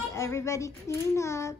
job. Everybody clean up.